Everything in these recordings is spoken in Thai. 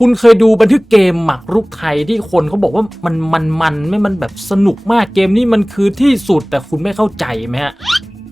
คุณเคยดูบันทึกเกมหมากรุกไทยที่คนเขาบอกว่ามันมันมันไม่มันแบบสนุกมากเกมนี้มันคือที่สุดแต่คุณไม่เข้าใจไหมฮะ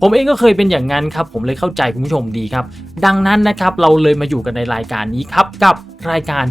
ผมเองก็เคยเป็นอย่างนั้นครับ ผมเลยเข้าใจคุณผู้ชมดีครับ ดังนั้นนะครับเราเลยมาอยู่กันในรายการนี้ครับกับรายการ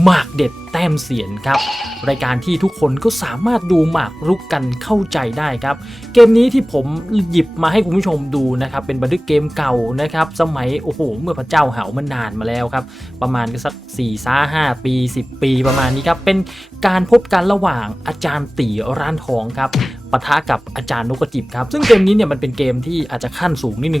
หมากเด็ดแต้มเสียนครับ รายการที่ทุกคนก็สามารถดูหมากรุกกันเข้าใจได้ครับ เกมนี้ที่ผมหยิบมาให้คุณผู้ชมดูนะครับ เป็นบันทึกเกมเก่านะครับ สมัยโอ้โห เมื่อพระเจ้าเหามันนานมาแล้วครับ ประมาณสัก4ี่ซ่าห้าปี 10 ปีประมาณนี้ครับ เป็นการพบกันระหว่างอาจารย์ตีร้านทองครับปะทะกับอาจารย์นกกระจิบครับ ซึ่งเกมนี้เนี่ยมันเป็นเกมที่อาจจะขั้นสูงนิดนึ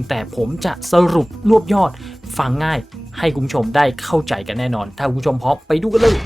งแต่ผมจะสรุปรวบยอดฟังง่าย ให้คุณผู้ชมได้เข้าใจกันแน่นอน ถ้าคุณผู้ชมพร้อมไปดูกันเลย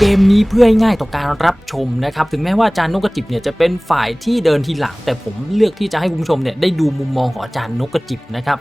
เกมนี้เพื่อให้ง่ายต่อการรับชมนะครับถึงแม้ว่าอาจารย์นกกระจิบเนี่ยจะเป็นฝ่ายที่เดินทีหลัง แต่ผมเลือกที่จะให้คุณผู้ชมเนี่ยได้ดูมุมมองของอาจารย์นกกระจิบนะครับ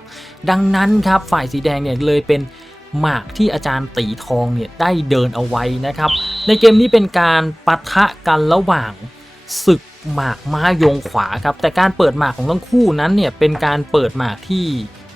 ดังนั้นครับฝ่ายสีแดงเนี่ยเลยเป็น หมากที่อาจารย์ตีทองเนี่ยได้เดินเอาไว้นะครับ ในเกมนี้เป็นการปะทะกันระหว่างศึกหมากม้ายงขวาครับแต่การเปิดหมากของทั้งคู่นั้นเนี่ยเป็นการเปิดหมากที่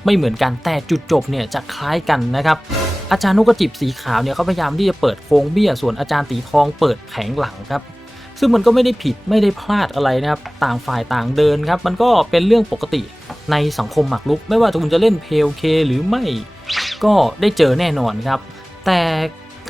ไม่เหมือนกันแต่จุดจบเนี่ยจะคล้ายกันนะครับอาจารย์นกกระจิบสีขาวเนี่ยเขาพยายามที่จะเปิดโค้งเบี้ยส่วนอาจารย์ตีทองเปิดแผงหลังครับ ซึ่งมันก็ไม่ได้ผิดไม่ได้พลาดอะไรนะครับ ต่างฝ่ายต่างเดินครับ มันก็เป็นเรื่องปกติในสังคมหมากรุก ไม่ว่าคุณจะเล่นเพลเคหรือไม่ ก็ได้เจอแน่นอนครับ แต่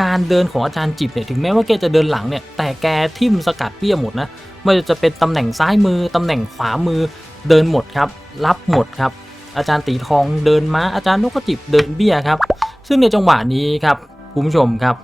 การเดินของอาจารย์จิบเนี่ยถึงแม้ว่าแกจะเดินหลังเนี่ยแต่แกทิ่มสกัดเบี้ยหมดนะไม่ว่าจะเป็นตำแหน่งซ้ายมือตำแหน่งขวามือเดินหมดครับ รับหมดครับ อาจารย์ตีทองเดินม้าอาจารย์นกกระจิบเดินเบี้ยครับ ซึ่งในจังหวะนี้ครับคุณผู้ชมครับ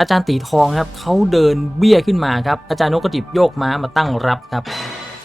อาจารย์ตีทองครับเขาเดินเบี้ยขึ้นมาครับอาจารย์นกกระจิบโยกม้ามาตั้งรับครับ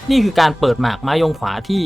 นี่คือการเปิดหมากม้ายงขวาที่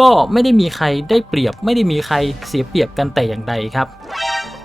ก็ไม่ได้มีใครได้เปรียบ ไม่ได้มีใครเสียเปรียบกันแต่อย่างใดครับ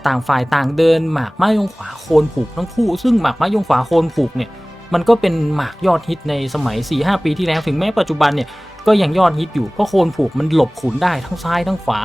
ต่างฝ่ายต่างเดินหมากม้ายงขวาโคนผูกทั้งคู่ ซึ่งหมากม้ายงขวาโคนผูกเนี่ยมันก็เป็นหมากยอดฮิตในสมัย 4-5 ปีที่แล้วถึงแม้ปัจจุบันเนี่ยก็ยังยอดฮิตอยู่เพราะโคนผูกมันหลบขุนได้ทั้งซ้ายทั้งขวา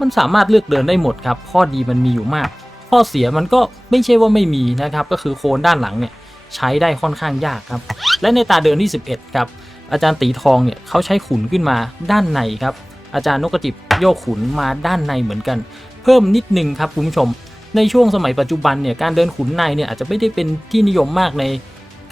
มันสามารถเลือกเดินได้หมดครับข้อดีมันมีอยู่มาก ข้อเสียมันก็ไม่ใช่ว่าไม่มีนะครับก็คือโคนด้านหลังเนี่ยใช้ได้ค่อนข้างยากครับ และในตาเดินที่ 11 ครับ อาจารย์ตีทองเนี่ยเขาใช้ขุนขึ้นมาด้านในครับ อาจารย์นกกระจิบโยกขุนมาด้านในเหมือนกัน เพิ่มนิดนึงครับคุณผู้ชม ในช่วงสมัยปัจจุบันเนี่ยการเดินขุนในเนี่ยอาจจะไม่ได้เป็นที่นิยมมากใน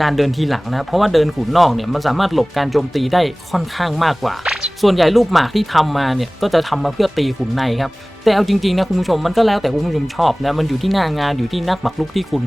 การเดินทีหลังนะครับเพราะว่าเดินขุนนอกเนี่ยมันสามารถหลบการโจมตีได้ค่อนข้างมากกว่า ส่วนใหญ่รูปหมากที่ทำมาเนี่ยก็จะทำมาเพื่อตีขุนในครับแต่เอาจริงๆนะคุณผู้ชมมันก็แล้วแต่คุณผู้ชมชอบนะมันอยู่ที่หน้างานอยู่ที่นักหมากรุกที่คุณ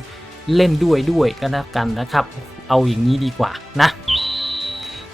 เล่นด้วยด้วยกันแล้วกันนะครับ เอาอย่างนี้ดีกว่านะ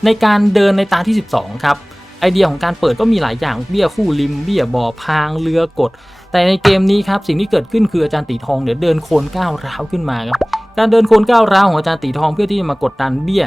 ในการเดินในตาที่ 12 ครับ ไอเดียของการเปิดก็มีหลายอย่างเบี้ยคู่ริมเบี้ยบ่อพางเรือกด แต่ในเกมนี้ครับสิ่งที่เกิดขึ้นคืออาจารย์ตีทองเนี่ยเดินโคนก้าวร้าวขึ้นมาครับการเดินโคนก้าวร้าวของอาจารย์ตีทองเพื่อที่จะมากดดันเบี้ย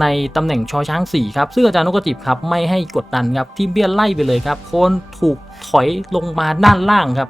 ในตำแหน่งชอช้าง4ครับซึ่งอาจารย์นกกระจิบครับไม่ให้กดดันครับที่เบี้ยไล่ไปเลยครับโคนถูกถอยลงมาด้านล่างครับ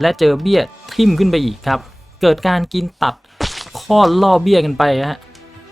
และเจอเบี้ยทิ่มขึ้นไปอีกครับ เกิดการกินตัดข้อล่อเบี้ยกันไปฮะ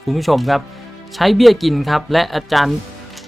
คุณผู้ชมครับ ใช้เบี้ยกินครับ และอาจารย์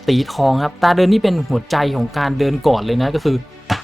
ตีทองครับ ตาเดินนี่เป็นหัวใจของการเดินก่อนเลยนะก็คือ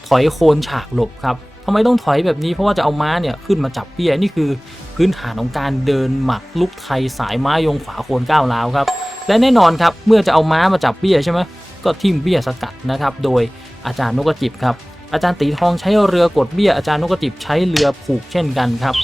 ถอยโคนฉากหลบครับทำไมต้องถอยแบบนี้เพราะว่าจะเอาม้าเนี่ยขึ้นมาจับเบี้ยนี่คือพื้นฐานของการเดินหมักลุกไทยสายม้ายงขวาโคนก้าวร้าวครับ และแน่นอนครับเมื่อจะเอาม้ามาจับเบี้ยใช่ไหมก็ทิ่มเบี้ยสกัดนะครับโดยอาจารย์นกกระจิบครับ อาจารย์ตีทองใช้เรือกดเบี้ยอาจารย์นกกระจิบใช้เรือผูกเช่นกันครับ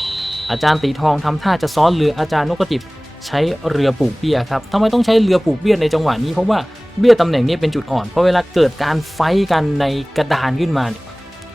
อาจารย์ตีทองทำท่าจะซ้อนเรืออาจารย์นกกระจิบ ใช้เรือผูกเบี้ยครับทำไมต้องใช้เรือผูกเบี้ยในจังหวะนี้เพราะว่าเบี้ยตำแหน่งนี้เป็นจุดอ่อน เพราะเวลาเกิดการไฟกันในกระดานขึ้นมาเนี่ย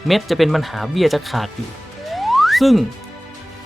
เม็ดจะเป็นปัญหาเบี้ยจะขาดอยู่ ซึ่ง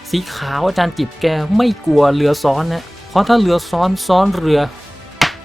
สีขาวอาจารย์จิบแกไม่กลัวเรือซ้อนนะเพราะถ้าเรือซ้อนซ้อนเรือ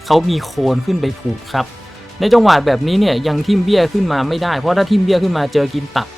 เขามีโคนขึ้นไปผูกครับ ในจังหวะแบบนี้เนี่ยยังทิมเบี้ยขึ้นมาไม่ได้ เพราะถ้าทิมเบี้ยขึ้นมาเจอกินตับ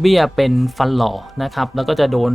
เบี้ยเป็นฟันหล่อนะครับ แล้วก็จะโดน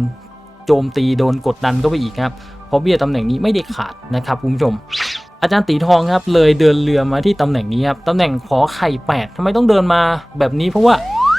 โจมตีโดนกดดันเข้าไปอีกครับ ราะเบี้ยตำแหน่งนี้ไม่ได้ขาดนะครับคุณผู้ชม อาจารย์ตีทองครับเลยเดินเรือมาที่ตำแหน่งนี้ครับตำแหน่งขอไข่แปดทำไมต้องเดินมาแบบนี้เพราะว่า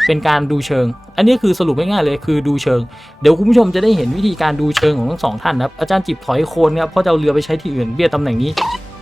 เป็นการดูเชิง อันนี้คือสรุปง่ายๆเลยคือดูเชิง เดี๋ยวคุณผู้ชมจะได้เห็นวิธีการดูเชิงของทั้งสองท่านนะครับ อาจารย์จิบถอยโคนครับเพราะจะเอาเรือไปใช้ที่อื่นเบี้ยตำแหน่งนี้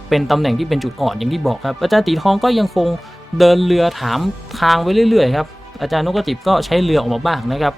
เป็นตำแหน่งที่เป็นจุดอ่อนอย่างที่บอกครับ อาจารย์ตีทองก็ยังคงเดินเรือถามทางไปเรื่อยๆครับ อาจารย์นกกระจิบก็ใช้เรือออกมาบ้างนะครับ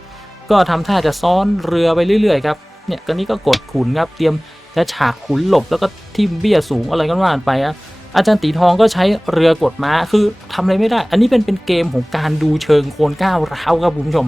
ก็ทำท่าจะซ้อนเรือไปเรื่อยๆครับ เนี่ยก็นี้ก็กดขุนครับ เตรียมและฉากขุนหลบแล้วก็ทิมเบี้ยสูงอะไรกันว่านไปอะอาจารย์ตีทองก็ใช้เรือกดม้าคือทำอะไรไม่ได้ อันนี้เป็นเป็นเกมของการดูเชิงโคนก้าวร้าวครับคุณผู้ชม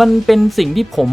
มันเป็นสิ่งที่ผม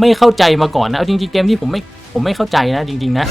ไม่เข้าใจมาก่อนนะเอาจริงๆเกมที่ผมไม่ผมไม่เข้าใจนะจริง ๆ นะ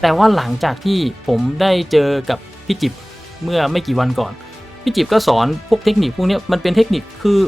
แต่ว่าหลังจากที่ผมได้เจอกับพี่จิบเมื่อไม่กี่วันก่อนพี่จิบก็สอนพวกเทคนิคพวกนี้มันเป็นเทคนิคคือ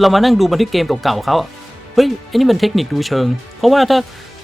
เรามานั่งดูบันทึกเกมเก่าๆเขา เฮ้ยไอ้นี่มันเทคนิคดูเชิง เพราะว่าถ้า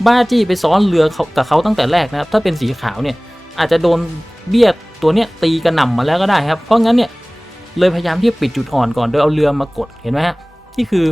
บ้าจี้ไปซ้อนเรือเขากับเขาตั้งแต่แรกนะครับ ถ้าเป็นสีขาวเนี่ยอาจจะโดนเบียดตัวเนี้ยตีกระหน่ำมาแล้วก็ได้ครับ เพราะงั้นเนี่ยเลยพยายามที่จะปิดจุดอ่อนก่อนโดยเอาเรือมากดเห็นไหมฮะนี่คือ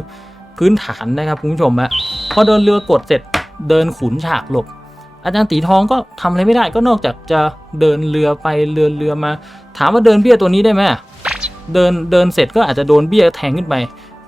พื้นฐานนะครับคุณผู้ชมฮะพอโดนเรือกดเสร็จเดินขุนฉากหลบ อาจารย์ตีทองก็ทำอะไรไม่ได้ก็นอกจากจะเดินเรือไปเรือเรือมา ถามว่าเดินเบี้ยตัวนี้ได้ไหมเดินเดินเสร็จก็อาจจะโดนเบี้ยแทงขึ้นไป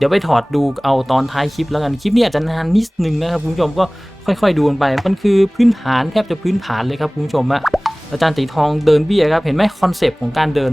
เดี๋ยวไปถอดดูเอาตอนท้ายคลิปแล้วกันคลิปนี้อาจจะนานนิดนึงนะครับคุณผู้ชมก็ค่อยๆดูกันไป มันคือพื้นฐานแทบจะพื้นฐานเลยครับคุณผู้ชมอะอาจารย์ตีทองเดินเบี้ยครับเห็นไหมคอนเซปต์ของการเดิน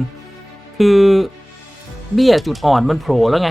คือเบี้ยจุดอ่อนมันโผล่แล้วไง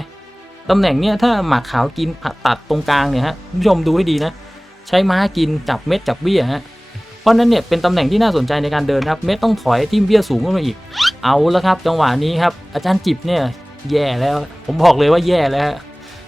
ตำแหน่งเนี้ยถ้าหมากขาวกินผัดตัดตรงกลางเนี่ยฮะคุณผู้ชมดูให้ดีนะใช้ม้ากินจับเม็ดจับเบี้ยฮะเพราะฉะนั้นเนี่ยเป็นตำแหน่งที่น่าสนใจในการเดินครับเม็ดต้องถอยทิ่มเบี้ยสูงขึ้นมาอีก เอาแล้วครับ จังหวะนี้ครับอาจารย์จิบเนี่ย แย่แล้ว ผมบอกเลยว่าแย่แล้ว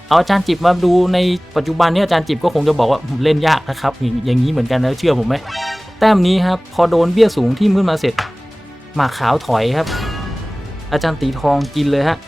เอาอาจารย์จิบมาดูในปัจจุบันเนี้อาจารย์จิบก็คงจะบอกว่าเล่นยากนะครับอย่างอย่างนี้เหมือนกันนะเชื่อผมไหมแต้มนี้ครับพอโดนเบี้ยสูงทิ่มขึ้นมาเสร็จหมากขาวถอยครับ อาจารย์ตีทองกินเลยฮะ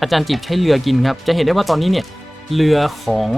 อาจารย์จิบใช้เรือกินครับ จะเห็นได้ว่าตอนนี้เนี่ยเรือของ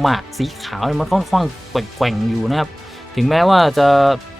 หมากสีขาวเนี่ยมันค่อนข้างแกว่งๆอยู่นะครับ ถึงแม้ว่าจะ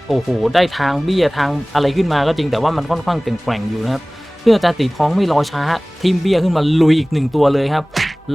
โอ้โหได้ทางเบี้ยทางอะไรขึ้นมาก็จริงแต่ว่ามันค่อนข้างแกว่งๆอยู่นะครับ เพื่ออาจารย์ตีท้องไม่รอช้าทิมเบี้ยขึ้นมาลุยอีกหนึ่งตัวเลยครับ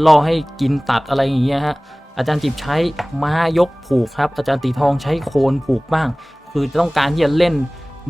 รอให้กินตัดอะไรอย่างเงี้ยฮะอาจารย์จิบใช้ม้ายกผูกครับ อาจารย์ตีทองใช้โคนผูกบ้าง คือต้องการที่จะเล่น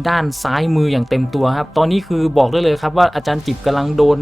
ด้านซ้ายมืออย่างเต็มตัวครับ ตอนนี้คือบอกได้เลยครับว่าอาจารย์จิบกำลังโดน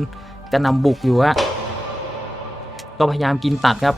กระหนำบุกอยู่ฮะก็พยายามกินตัดครับ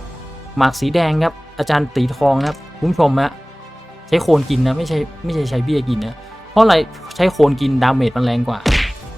หมากสีแดงครับ อาจารย์ตีทองนะครับคุณผู้ชมฮะใช้โคนกินนะไม่ใช่ไม่ใช่ใช้เบี้ยกินนะเพราะอะไรใช้โคนกินดาเมจมันแรงกว่า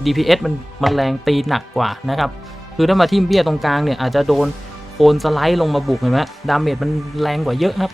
DPS มันมันแรงตีหนักกว่านะครับ คือถ้ามาทิ่มเบี้ยตรงกลางเนี่ยอาจจะโดนโคนสไลด์ลงมาบุกเห็นไหมดาเมจมันแรงกว่าเยอะครับ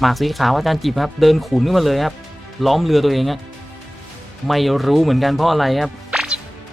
หมากสีขาวอาจารย์จิบครับ เดินขุนขึ้นมาเลยครับ ล้อมเรือตัวเองอะไม่รู้เหมือนกันเพราะอะไรครับ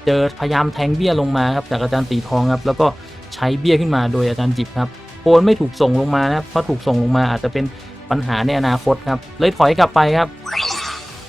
เจอพยายามแทงเบี้ยลงมาครับจากอาจารย์ตีทองครับ แล้วก็ใช้เบี้ยขึ้นมาโดยอาจารย์จิบครับโคนไม่ถูกส่งลงมานะครับเพราะถูกส่งลงมาอาจจะเป็นปัญหาในอนาคตครับ เลยถอยกลับไปครับ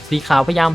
สีขาวพยายาม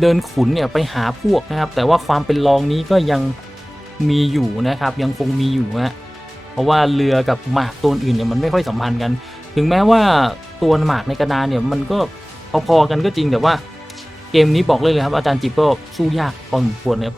เดินขุนเนี่ยไปหาพวกนะครับ แต่ว่าความเป็นรองนี้ก็ยังมีอยู่นะครับ ยังคงมีอยู่ฮะเพราะว่าเรือกับหมากตัวอื่นเนี่ยมันไม่ค่อยสัมพันธ์กัน ถึงแม้ว่าตัวหมากในกระดานเนี่ยมันก็พอๆกันก็จริงแต่ว่าเกมนี้บอกเลยเลยครับอาจารย์จิบก็สู้ยากพอสมควรนะครับ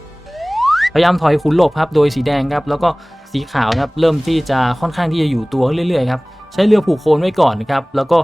พยายามถอยขุนหลบครับ โดยสีแดงครับแล้วก็สีขาวครับเริ่มที่จะค่อนข้างที่จะอยู่ตัวเรื่อยๆครับใช้เรือผูกโคนไว้ก่อนนะครับแล้วก็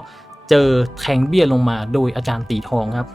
เจอแทงเบี้ยลงมาโดยอาจารย์ตีทองครับ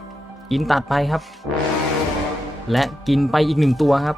กินตัดไปครับ และกินไปอีกหนึ่งตัวครับ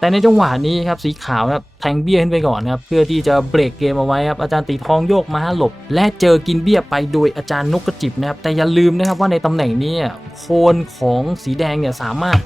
แต่ในจังหวะนี้ครับสีขาวครับแทงเบี้ยขึ้นไปก่อนครับเพื่อที่จะเบรกเกมเอาไว้ครับอาจารย์ตีทองโยกมาหลบ และเจอกินเบี้ยไปโดยอาจารย์นกกระจิบนะครับแต่อย่าลืมนะครับว่าในตำแหน่งนี้โคนของสีแดงเนี่ยสามารถ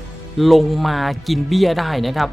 ลงมากินเบี้ยได้นะครับ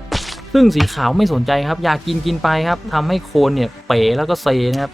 ซึ่งสีขาวไม่สนใจครับ อยากกินกินไปครับทำให้โคนเนี่ยเป๋แล้วก็เซนะครับ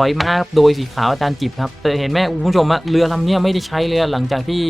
ถอยมาครับโดยสีขาวอาจารย์จิบครับแต่เห็นไหมคุณผู้ชมอะเรือลำนี้ไม่ได้ใช้เลยหลังจากที่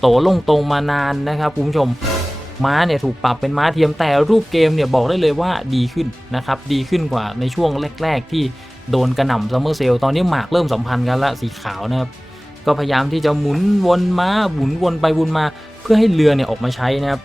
โตลงตรงมานานนะครับคุณผู้ชมม้าเนี่ยถูกปรับเป็นม้าเทียมแต่รูปเกมเนี่ยบอกได้เลยว่าดีขึ้นนะครับดีขึ้นกว่าในช่วงแรก ๆ ที่โดนกระหน่ำซัมเมอร์เซลตอนนี้หมากเริ่มสัมพันธ์กันละสีขาวนะครับก็พยายามที่จะหมุนวนม้าหมุนวนไปวนมา เพื่อให้เรือเนี่ยออกมาใช้นะครับ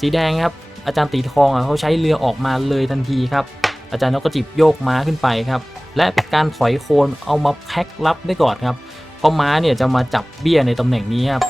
สีแดงครับอาจารย์ตีทองอะเขาใช้เรือออกมาเลยทันทีครับอาจารย์นกกระจิบโยกม้าขึ้นไปครับ และการถอยโคนเอามาแพ็ครับได้ก่อนครับเพราะม้าเนี่ยจะมาจับเบี้ยในตำแหน่งนี้ครับ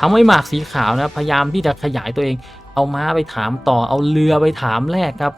ทำให้หมากสีขาวนะพยายามที่จะขยายตัวเอง เอาม้าไปถามต่อเอาเรือไปถามแรกครับ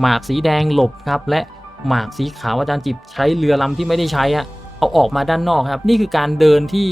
หมากสีแดงหลบครับ และหมากสีขาวอาจารย์จิบใช้เรือลำที่ไม่ได้ใช้อะเอาออกมาด้านนอกครับ นี่คือการเดินที่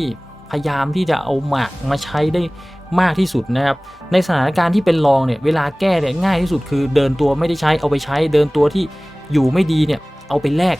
พยายามที่จะเอาหมากมาใช้ได้มากที่สุดนะครับ ในสถานการณ์ที่เป็นรองเนี่ยเวลาแก้เนี่ยง่ายที่สุดคือเดินตัวไม่ได้ใช้เอาไปใช้ เดินตัวที่ อยู่ไม่ดีเนี่ยเอาไปแลก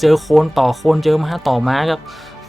เจอโคนต่อโคนเจอม้าต่อม้าครับ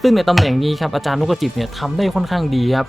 ซึ่งในตำแหน่งนี้ครับอาจารย์นกกระจิบเนี่ยทำได้ค่อนข้างดีครับ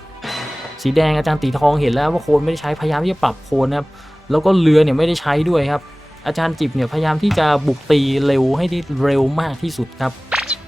สีแดงอาจารย์ตีทองเห็นแล้วว่าโคนไม่ได้ใช้พยายามที่จะปรับโคนนะครับแล้วก็เรือเนี่ยไม่ได้ใช้ด้วยครับ อาจารย์จิบเนี่ยพยายามที่จะบุกตีเร็วให้ได้เร็วมากที่สุดครับ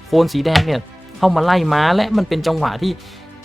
โคนสีแดงเนี่ยเข้ามาไล่ม้าและมันเป็นจังหวะที่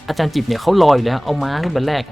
อาจารย์จิบเนี่ยเขาลอยแล้วเอาม้าขึ้นเป็นแรก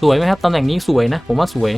สวยไหมครับตำแหน่งนี้สวยนะ ผมว่าสวย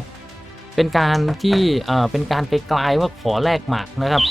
เป็นการที่เอ่อเป็นการไกลๆว่าขอแลกหมากนะครับ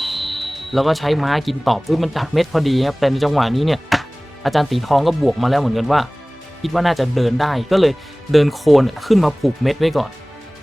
แล้วก็ใช้ม้ากินตอบคือมันจับเม็ดพอดีครับแต่ในจังหวะนี้เนี่ยอาจารย์ตีทองก็บวกมาแล้วเหมือนกันว่า คิดว่าน่าจะเดินได้ก็เลยเดินโคนขึ้นมาผูกเม็ดไว้ก่อน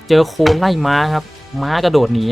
เจอโคนไล่ม้าครับ ม้ากระโดดหนี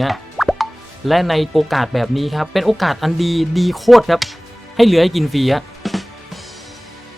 และในโอกาสแบบนี้ครับ เป็นโอกาสอันดีดีโคตรครับ ให้เหลือให้กินฟรีอะ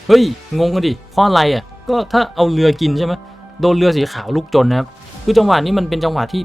เฮ้ยงงกันดิเพราะอะไรอะก็ถ้าเอาเรือกินใช่ไหมโดนเรือสีขาวลูกจนนะครับ คือจังหวะนี้มันเป็นจังหวะที่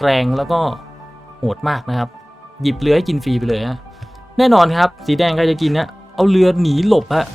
แรงแล้วก็โหดมากนะครับ หยิบเรือให้กินฟรีไปเลยฮะแน่นอนครับ สีแดงใครจะกินนะเอาเรือหนีหลบฮะ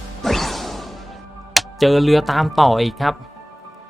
เจอเรือตามต่ออีกครับ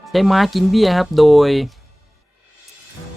ใช้ม้ากินเบี้ยครับ โดย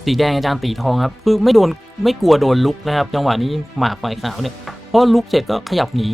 สีแดงอาจารย์ตีทองครับ คือไม่โดนไม่กลัวโดนลุกนะครับ จังหวะนี้หมากไฟขาวเนี่ยพราะลุกเสร็จก็ขยับหนี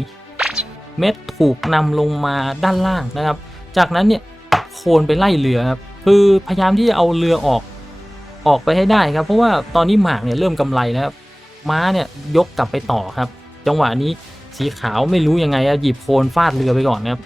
เม็ดถูกนำลงมาด้านล่างนะครับ จากนั้นเนี่ยโคนไปไล่เรือครับ คือพยายามที่จะเอาเรือออกออกไปให้ได้ครับ เพราะว่าตอนนี้หมากเนี่ยเริ่มกำไรแล้วม้าเนี่ยยกกลับไปต่อครับ จังหวะนี้สีขาวไม่รู้ยังไงอะหยิบโคนฟาดเรือไปก่อนนะครับ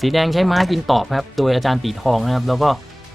สีแดงใช้ม้ากินตอบครับ โดยอาจารย์ตีทองนะครับ แล้วก็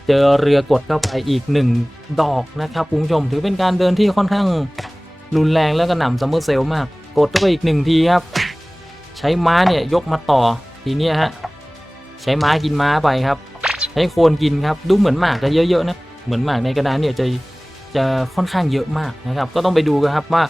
เจอเรือกดเข้าไปอีกหนึ่งดอกนะครับคุณผู้ชมถือเป็นการเดินที่ค่อนข้างรุนแรงแล้วก็หนำซัมเมอร์เซลมาก กดเข้าไปอีกหนึ่งทีครับ ใช้ม้าเนี่ยยกมาต่อทีนี้ฮะใช้ม้ากินม้าไปครับ ใช้โคนกินครับ ดูเหมือนหมากจะเยอะๆนะ เหมือนหมากในกระดานเนี่ยจะจะค่อนข้างเยอะมากนะครับ ก็ต้องไปดูกันครับว่า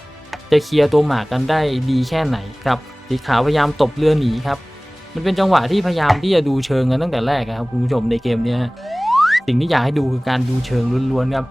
จะเคลียร์ตัวหมากกันได้ดีแค่ไหนครับ สีขาวพยายามตบเรือหนีครับ มันเป็นจังหวะที่พยายามที่จะดูเชิงกันตั้งแต่แรกครับคุณผู้ชมในเกมเนี้ยสิ่งที่อยากให้ดูคือการดูเชิงล้วนๆครับ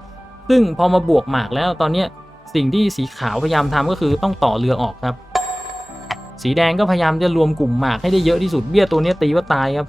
ซึ่งพอมาบวกหมากแล้วตอนเนี้ยสิ่งที่สีขาวพยายามทำก็คือต้องต่อเรือออกครับ สีแดงก็พยายามจะรวมกลุ่มหมากให้ได้เยอะที่สุดเบี้ยตัวนี้ตีว่าตายครับ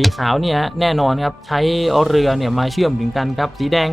สีขาวเนี่ยแน่นอนครับใช้เรือเนี่ยมาเชื่อมถึงกันครับ สีแดง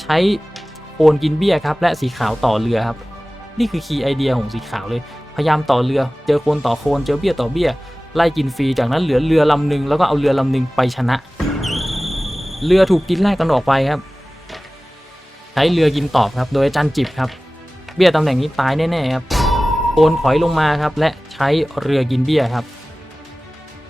ใช้โอนกินเบี้ยครับและสีขาวต่อเรือครับ นี่คือคีย์ไอเดียของสีขาวเลยพยายามต่อเรือ เจอโคนต่อโคนเจอเบี้ยต่อเบี้ยไล่กินฟรีจากนั้นเหลือเรือลำหนึ่งแล้วก็เอาเรือลำหนึ่งไปชนะ เรือถูกกินแลกกันออกไปครับ ใช้เรือกินตอบครับ โดยอาจารย์จิบครับ เบี้ยตำแหน่งนี้ตายแน่ๆครับโอนถอยลงมาครับ และใช้เรือกินเบี้ยครับ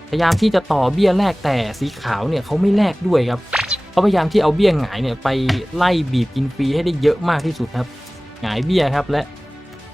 พยายามที่จะต่อเบี้ยแรกแต่สีขาวเนี่ยเขาไม่แลกด้วยครับเขาพยายามที่เอาเบี้ยหงายเนี่ยไปไล่บีบกินฟรีให้ได้เยอะมากที่สุดครับหงายเบี้ยครับและ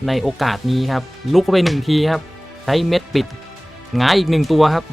ในโอกาสนี้ครับลุกไปหนึ่งทีครับ ใช้เม็ดปิดหงายอีกหนึ่งตัวครับ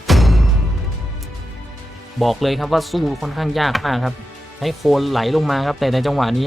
บอกเลยครับว่าสู้ค่อนข้างยากมากครับให้โคนไหลลงมาครับแต่ในจังหวะนี้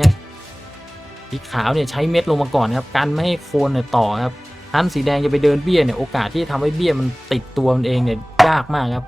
สีขาวเนี่ยใช้เม็ดลงมาก่อนครับกันไม่ให้โคนเนี่ยต่อครับท่านสีแดงจะไปเดินเบี้ยเนี่ยโอกาสที่จะทำให้เบี้ยมันติดตัวมันเองเนี่ย ยากมากครับ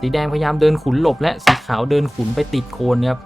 สีแดงพยายามเดินขุนหลบ และสีขาวเดินขุนไปติดโคนครับ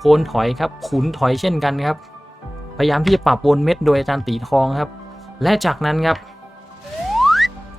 โคนถอยครับขุนถอยเช่นกันครับ พยายามที่จะปรับวนเม็ดโดยอาจารย์ตีทองครับ และจากนั้นครับ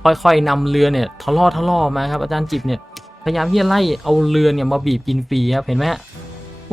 ค่อยๆนำเรือเนี่ยทะล่อทะล่อมาครับอาจารย์จิบเนี่ยพยายามที่จะไล่เอาเรือเนี่ยมาบีบกินฟรีครับเห็นไหม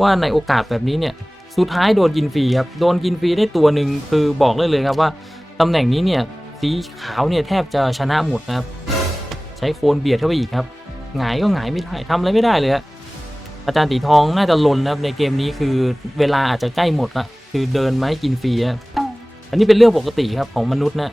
ว่าในโอกาสแบบนี้เนี่ยสุดท้ายโดนกินฟรีครับโดนกินฟรีได้ตัวหนึ่งคือบอกได้เลยครับว่าตำแหน่งนี้เนี่ยสีขาวเนี่ยแทบจะชนะหมดนะครับ ใช้โคนเบียดเข้าไปอีกครับหงายก็หงายไม่ได้ทำอะไรไม่ได้เลยฮะอาจารย์ตีทองน่าจะลนนะครับในเกมนี้คือเวลาอาจจะใกล้หมดละคือเดินมาให้กินฟรีครับอันนี้เป็นเรื่องปกติครับของมนุษย์นะ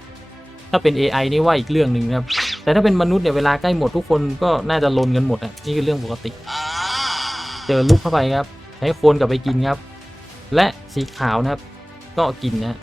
ถ้าเป็น AI นี่ว่าอีกเรื่องหนึ่งนะครับ แต่ถ้าเป็นมนุษย์เนี่ยเวลาใกล้หมดทุกคนก็น่าจะลนกันหมดอะนี่คือเรื่องปกติ เจอลุกเข้าไปครับใช้โคนกลับไปกินครับ และสีขาวนะครับ ก็กินนะ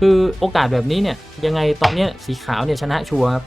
คือโอกาสแบบนี้เนี่ยยังไงตอนเนี้ยสีขาวเนี่ยชนะชัวร์ครับ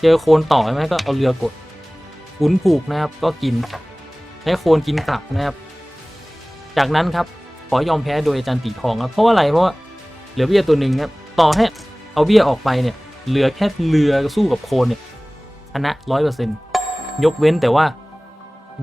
เจอโคนต่อใช่ไหมก็เอาเรือกดขุนผูกนะครับ ก็กินใช้โคนกินกลับนะครับ จากนั้นครับขอยอมแพ้โดยอาจารย์ตีทองครับเพราะว่าอะไรเพราะว่าเหลือเบี้ยตัวหนึ่งครับต่อให้เอาเบี้ยออกไปเนี่ย เหลือแค่เรือสู้กับโคนเนี่ยชนะร้อยเปอร์เซ็นต์ยกเว้นแต่ว่า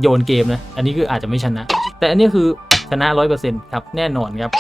โยนเกมนะ อันนี้คืออาจจะไม่ชนะ แต่อันนี้คือชนะร้อยเปอร์เซ็นต์ครับแน่นอนครับ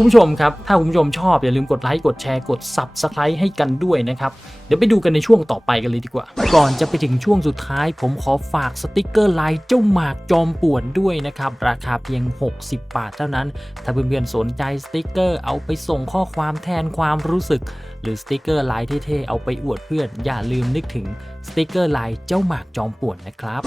คุณผู้ชมครับ ถ้าคุณผู้ชมชอบอย่าลืมกดไลค์กดแชร์กด Subscribe ให้กันด้วยนะครับ เดี๋ยวไปดูกันในช่วงต่อไปกันเลยดีกว่า ก่อนจะไปถึงช่วงสุดท้าย ผมขอฝากสติกเกอร์ลายเจ้าหมากจอมป่วนด้วยนะครับ ราคาเพียง 60 บาทเท่านั้น ถ้าเพื่อนๆสนใจสติกเกอร์เอาไปส่งข้อความแทนความรู้สึก หรือสติกเกอร์ลายเท่ๆเอาไปอวดเพื่อน อย่าลืมนึกถึงสติกเกอร์ลายเจ้าหมากจอมป่วนนะครับ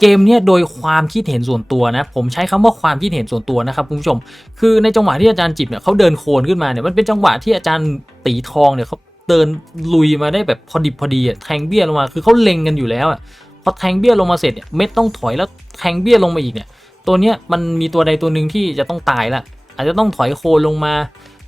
เกมเนี่ยโดยความคิดเห็นส่วนตัวนะผมใช้คำว่าความคิดเห็นส่วนตัวนะครับคุณผู้ชม คือในจังหวะที่อาจารย์จิบเนี่ยเขาเดินโคนขึ้นมาเนี่ยมันเป็นจังหวะที่อาจารย์ตีทองเนี่ยเขาเดินลุยมาได้แบบพอดิบพอดีอะแทงเบี้ยลงมาคือเขาเล็งกันอยู่แล้วอะพอแทงเบี้ยลงมาเสร็จเนี่ยเม็ดต้องถอยแล้วแทงเบี้ยลงมาอีกเนี่ยตัวเนี้ยมันมีตัวใดตัวหนึ่งที่จะต้องตายละอาจจะต้องถอยโคนลงมา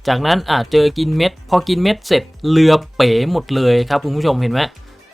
จากนั้นอาจเจอกินเม็ด พอกินเม็ดเสร็จเรือเป๋หมดเลยครับคุณผู้ชมเห็นไหม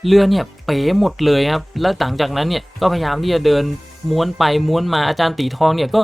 เรือเนี่ยเป๋หมดเลยครับ แล้วหลังจากนั้นเนี่ยก็พยายามที่จะเดินม้วนไปม้วนมาอาจารย์ตีทองเนี่ยก็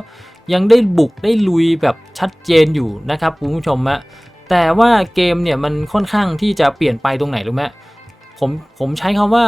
ยังได้บุกได้ลุยแบบชัดเจนอยู่นะครับคุณผู้ชมฮะแต่ว่าเกมเนี่ยมันค่อนข้างที่จะเปลี่ยนไปตรงไหนรู้ไหมผมผมใช้คำว่า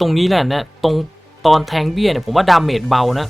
ตรงนี้แหละนะตรงตอนแทงเบี้ยเนี่ยผมว่าดาเมจเบานะ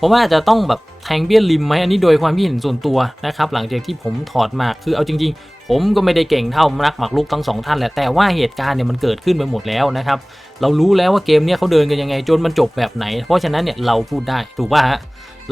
ผมว่าอาจจะต้องแบบแทงเบี้ยริมไหมอันนี้โดยความคิดเห็นส่วนตัวนะครับหลังจากที่ผมถอดหมากคือเอาจริง ๆ ผมก็ไม่ได้เก่งเท่านักหมากรุกทั้งสองท่านแหละแต่ว่าเหตุการณ์เนี่ยมันเกิดขึ้นไปหมดแล้วนะครับเรารู้แล้วว่าเกมเนี้ยเขาเดินกันยังไงจนมันจบแบบไหน เพราะฉะนั้นเนี่ยเราพูดได้ถูกป่ะฮะ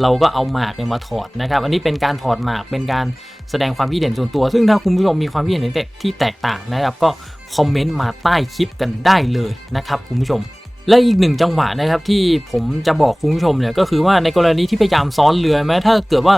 เราก็เอาหมากเนี่ยมาถอดนะครับอันนี้เป็นการถอดหมากเป็นการแสดงความคิดเห็นส่วนตัว ซึ่งถ้าคุณผู้ชมมีความคิดเห็นที่แตกต่างนะครับก็คอมเมนต์มาใต้คลิปกันได้เลยนะครับคุณผู้ชม และอีกหนึ่งจังหวะนะครับที่ผมจะบอกคุณผู้ชมเนี่ยก็คือว่าในกรณีที่พยายามซ้อนเรือแม้ถ้าเกิดว่า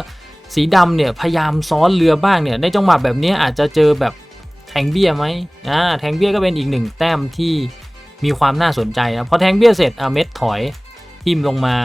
สีดำเนี่ยพยายามซ้อนเรือบ้างเนี่ยในจังหวะแบบนี้อาจจะเจอแบบแทงเบี้ยไหมอ่าแทงเบี้ยก็เป็นอีกหนึ่งแต้มที่มีความน่าสนใจนะพอแทงเบี้ยเสร็จอะเม็ดถอยทิ่มลงมา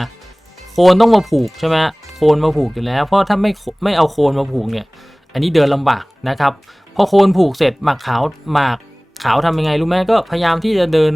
โคนต้องมาผูกใช่ไหมโคนมาผูกอยู่แล้ว เพราะถ้าไม่ไม่เอาโคนมาผูกเนี่ย อันนี้เดินลำบากนะครับพอโคนผูกเสร็จหมากขาวหมากขาวทำยังไงรู้ไหมก็พยายามที่จะเดิน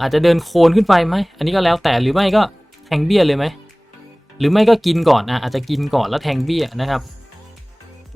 อาจจะเดินโคนขึ้นไปไหมอันนี้ก็แล้วแต่หรือไม่ก็แทงเบี้ยเลยไหมหรือไม่ก็กินก่อนอะอาจจะกินก่อนแล้วแทงเบี้ยนะครับ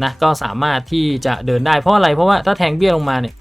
นะก็สามารถที่จะเดินได้เพราะอะไรเพราะว่าถ้าแทงเบี้ยลงมาเนี่ย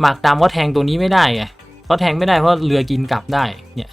หมากดำก็แทงตัวนี้ไม่ได้ไงเพราะแทงไม่ได้เพราะเรือกินกลับได้เนี่ย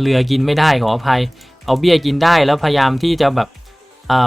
เรือกินไม่ได้ขออภัย เอาเบี้ยกินได้แล้วพยายามที่จะแบบ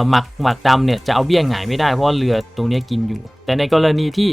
หมักหมักดำเนี่ยจะเอาเบี้ยหงายไม่ได้เพราะเรือตรงนี้กินอยู่ แต่ในกรณีที่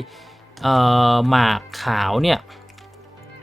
หมากขาวเนี่ย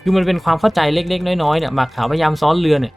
คือมันเป็นความเข้าใจเล็ก ๆ น้อยๆเนี่ยหมากขาวพยายามซ้อนเรือเนี่ย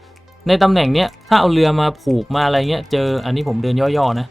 ในตำแหน่งเนี้ยถ้าเอาเรือมาผูกมาอะไรเงี้ยเจออันนี้ผมเดินย่อๆนะ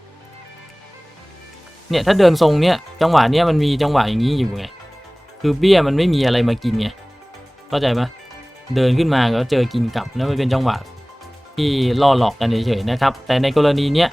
เนี่ยถ้าเดินทรงเนี้ยจังหวะเนี้ยมันมีจังหวะอย่างนี้อยู่ไงคือเบี้ยมันไม่มีอะไรมากินไงเข้าใจปะเดินขึ้นมาก็เจอกินกลับแล้วมันเป็นจังหวะที่ล่อหลอกกันเฉยๆนะครับ แต่ในกรณีเนี้ย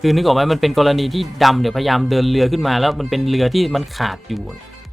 คือนึกออกไหมมันเป็นกรณีที่ดำเดี๋ยวพยายามเดินเรือขึ้นมาแล้วมันเป็นเรือที่มันขาดอยู่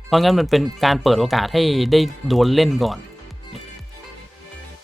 เพราะงั้นมันเป็นการเปิดโอกาสให้ได้โดนเล่นก่อน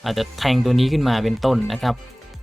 อาจจะแทงตัวนี้ขึ้นมาเป็นต้นนะครับ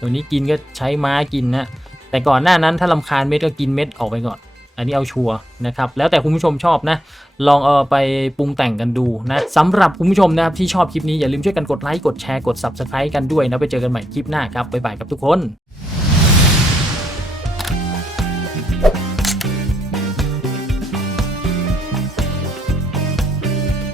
ตัวนี้กินก็ใช้ม้ากินนะแต่ก่อนหน้านั้นถ้าลำคาญเม็ดก็กินเม็ดออกไปก่อน อันนี้เอาชัวร์นะครับ แล้วแต่คุณผู้ชมชอบนะ ลองเอาไปปรุงแต่งกันดูนะสำหรับคุณผู้ชมนะครับที่ชอบคลิปนี้อย่าลืมช่วยกันกดไลค์กดแชร์กด Subscribe กันด้วยนะไปเจอกันใหม่คลิปหน้าครับบ๊ายบายครับทุกคน